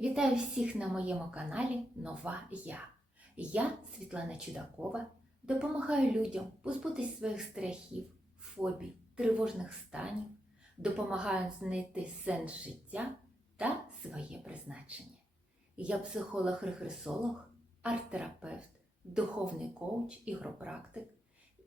Вітаю всіх на моєму каналі Нова Я. Я, Світлана Чудакова, допомагаю людям позбутись своїх страхів, фобій, тривожних станів, допомагаю знайти сенс життя та своє призначення. Я психолог-регресолог, арт-терапевт, духовний коуч, ігропрактик.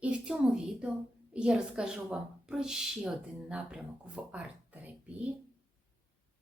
І в цьому відео я розкажу вам про ще один напрямок в арт-терапії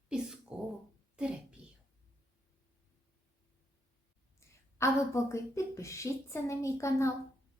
піскову терапію. А ви поки підпишіться на мій канал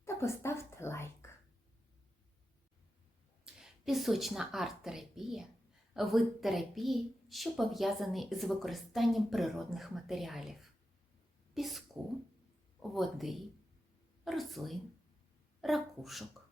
та поставте лайк. Пісочна арт-терапія вид терапії, що пов'язаний з використанням природних матеріалів піску, води, рослин, ракушок.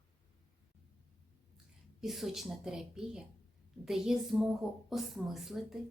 Пісочна терапія дає змогу осмислити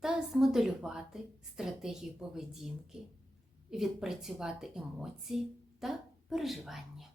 та змоделювати стратегію поведінки, відпрацювати емоції та переживання.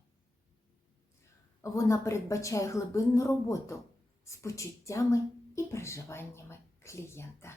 Вона передбачає глибинну роботу з почуттями і переживаннями клієнта.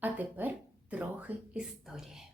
А тепер трохи історії.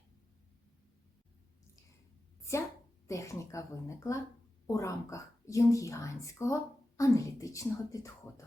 Ця техніка виникла у рамках юнгіганського аналітичного підходу.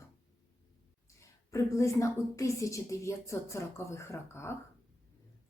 Приблизно у 1940-х роках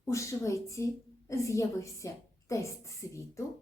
у Швеції з'явився тест світу,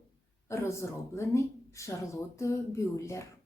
розроблений Шарлотою Бюллер.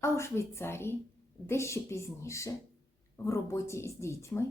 А у Швейцарії дещо пізніше в роботі з дітьми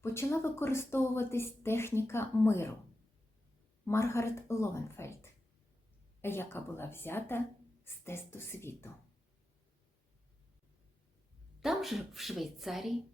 почала використовуватись техніка миру Маргарет Ловенфельд, яка була взята з тесту світу. Там же в Швейцарії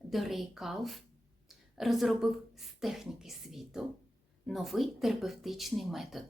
Дорей Калф розробив з техніки світу новий терапевтичний метод,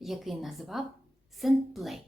який назвав Сентплей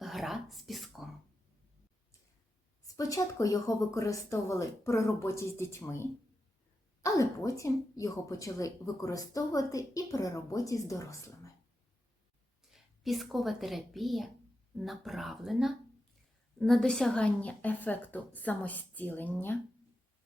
гра з піском. Спочатку його використовували при роботі з дітьми, але потім його почали використовувати і при роботі з дорослими. Піскова терапія направлена на досягання ефекту самостілення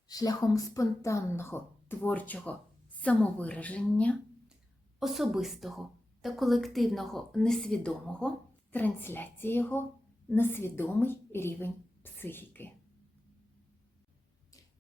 шляхом спонтанного творчого самовираження, особистого та колективного несвідомого трансляції його на свідомий рівень психіки.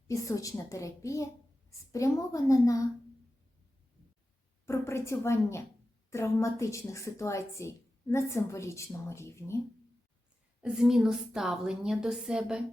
Пісочна терапія спрямована на пропрацювання травматичних ситуацій на символічному рівні, зміну ставлення до себе,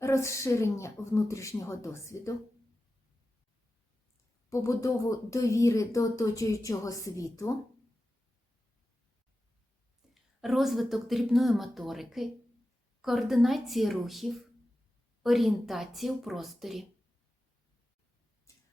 розширення внутрішнього досвіду, побудову довіри до оточуючого світу, розвиток дрібної моторики, координації рухів, орієнтації у просторі,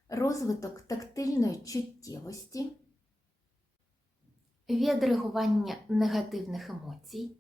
розвиток тактильної чуттєвості, відреагування негативних емоцій,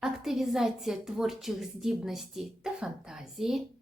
активізація творчих здібностей та фантазії,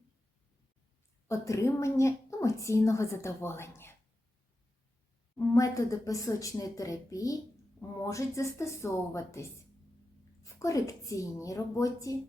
отримання емоційного задоволення. Методи пісочної терапії можуть застосовуватись в корекційній роботі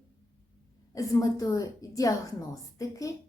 з метою діагностики,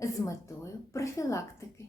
з метою профілактики.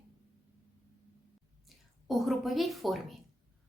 У груповій формі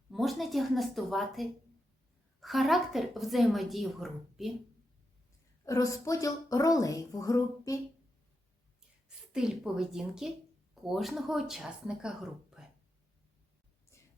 можна діагностувати характер взаємодії в групі, розподіл ролей в групі, стиль поведінки кожного учасника групи.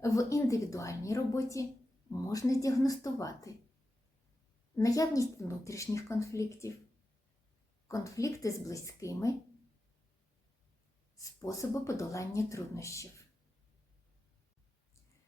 В індивідуальній роботі можна діагностувати наявність внутрішніх конфліктів, конфлікти з близькими, способи подолання труднощів,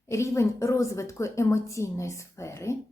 рівень розвитку емоційної сфери,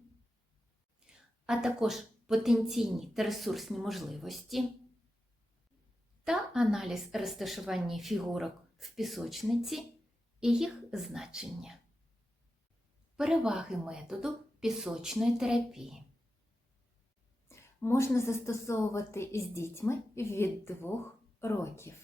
а також потенційні та ресурсні можливості та аналіз розташування фігурок в пісочниці і їх значення. Переваги методу пісочної терапії можна застосовувати з дітьми від 2 років.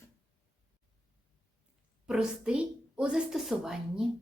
Простий у застосуванні.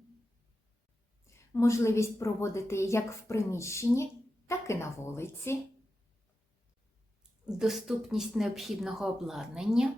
Можливість проводити як в приміщенні, так і на вулиці. доступність необхідного обладнання,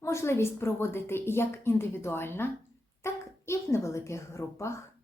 можливість проводити як індивідуально, так і в невеликих групах.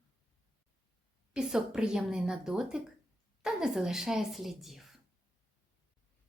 Пісок приємний на дотик та не залишає слідів.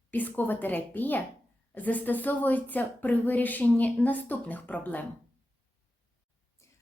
Піскова терапія застосовується при вирішенні наступних проблем: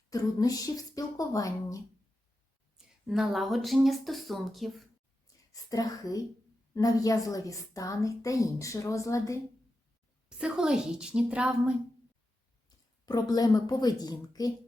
труднощі в спілкуванні, налагодження стосунків, страхи, нав'язливі стани та інші розлади, психологічні травми, проблеми поведінки,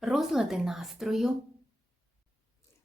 розлади настрою,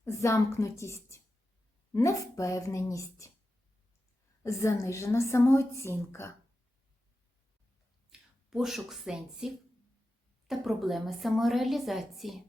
замкнутість, невпевненість, занижена самооцінка, пошук сенсів та проблеми самореалізації,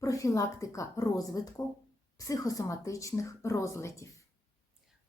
профілактика розвитку психосоматичних розладів.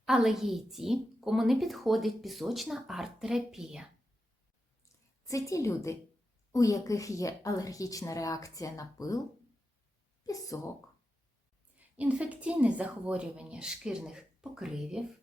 Але є й ті, кому не підходить пісочна арт-терапія. Це ті люди, у яких є алергічна реакція на пил, пісок, інфекційне захворювання шкірних покривів,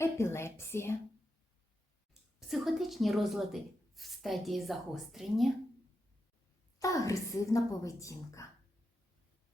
епілепсія, психотичні розлади в стадії загострення та агресивна поведінка.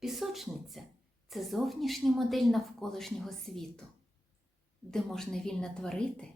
Пісочниця це зовнішня модель навколишнього світу, де можна вільно творити,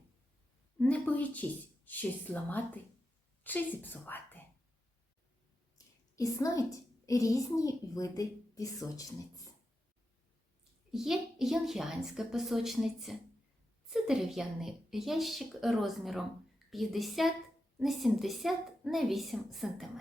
не боячись щось зламати чи зіпсувати. Існують різні види пісочниць. Є юнгіанська пісочниця. Це дерев'яний ящик розміром 50 на 70 на 8 см.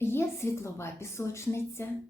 Є світлова пісочниця.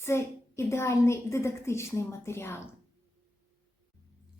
Це ідеальний дидактичний матеріал.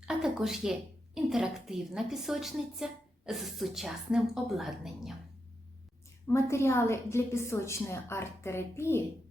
А також є інтерактивна пісочниця з сучасним обладнанням. Матеріали для пісочної арт-терапії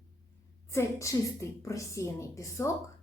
це чистий просіяний пісок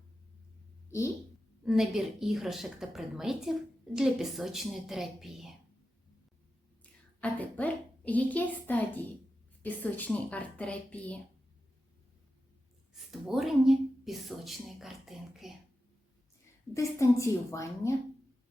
і набір іграшок та предметів для пісочної терапії. А тепер які стадії в пісочній арт-терапії? Створення пісочної картинки, дистанціювання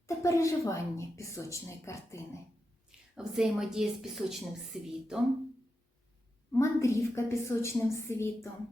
та переживання пісочної картини, взаємодія з пісочним світом, мандрівка пісочним світом,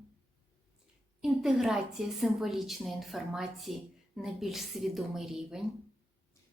інтеграція символічної інформації на більш свідомий рівень,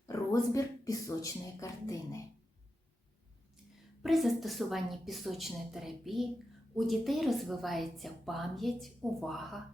розбір пісочної картини. При застосуванні пісочної терапії у дітей розвивається пам'ять, увага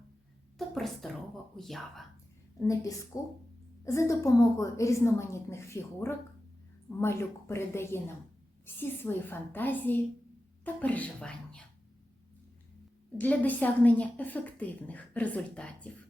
та просторова уява. На піску за допомогою різноманітних фігурок малюк передає нам всі свої фантазії та переживання. Для досягнення ефективних результатів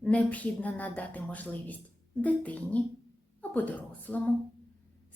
необхідно надати можливість дитині або дорослому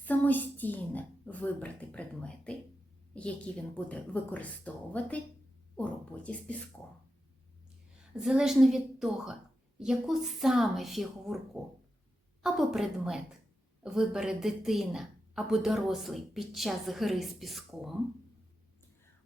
самостійно вибрати предмети, які він буде використовувати у роботі з піском. Залежно від того, яку саме фігурку або предмет вибере дитина або дорослий під час гри з піском,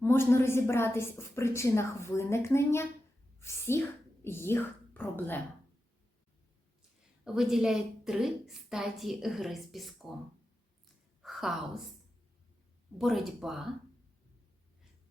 можна розібратись в причинах виникнення всіх їх проблем. Виділяють три стадії гри з піском: хаос, боротьба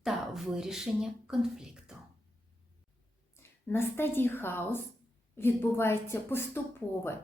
та вирішення конфлікту. На стадії хаос відбувається поступове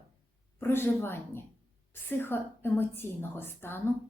проживання психоемоційного стану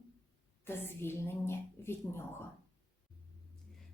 та звільнення від нього.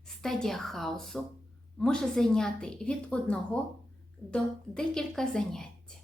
Стадія хаосу може зайняти від одного до декілька занять.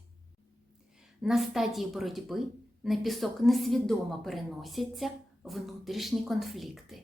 На стадії боротьби на пісок несвідомо переносяться внутрішні конфлікти,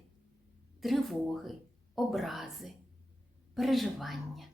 тривоги, образи, переживання.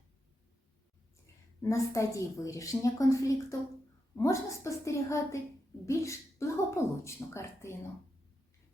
На стадії вирішення конфлікту можна спостерігати більш благополучну картину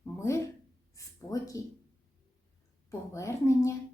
мир, спокій, повернення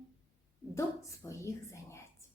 до своїх занять.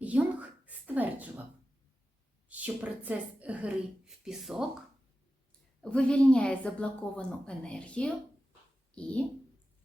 Юнг стверджував, що процес гри в пісок вивільняє заблоковану енергію і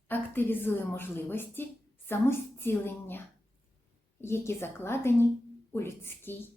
активізує можливості самостілення, які закладені у людській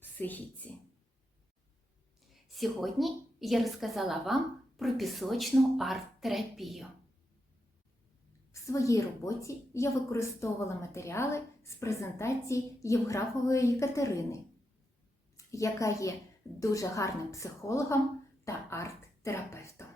психіці. Сьогодні я розказала вам про пісочну арт-терапію. В своїй роботі я використовувала матеріали з презентації Євграфової Катерини, яка є дуже гарним психологом та арт-терапевтом.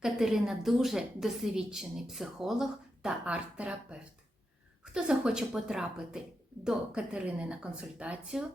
Катерина дуже досвідчений психолог та арт-терапевт. Хто захоче потрапити до Катерини на консультацію,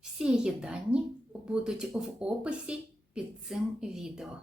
всі її дані будуть в описі під цим відео.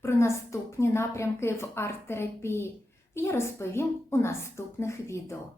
Про наступні напрямки в арт-терапії я розповім у наступних відео.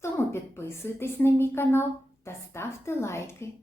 Тому підписуйтесь на мій канал та ставте лайки.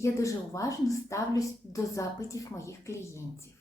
Я дуже уважно ставлюсь до запитів моїх клієнтів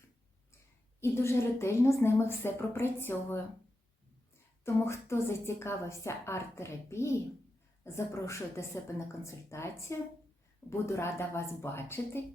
і дуже ретельно з ними все пропрацьовую. Тому, хто зацікавився арт-терапією, запрошую до себе на консультацію. Буду рада вас бачити.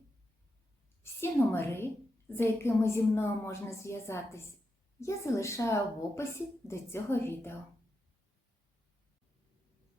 Всі номери, за якими зі мною можна зв'язатись, я залишаю в описі до цього відео.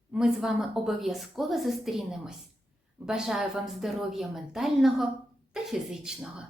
Ми з вами обов'язково зустрінемось. Бажаю вам здоров'я ментального та фізичного.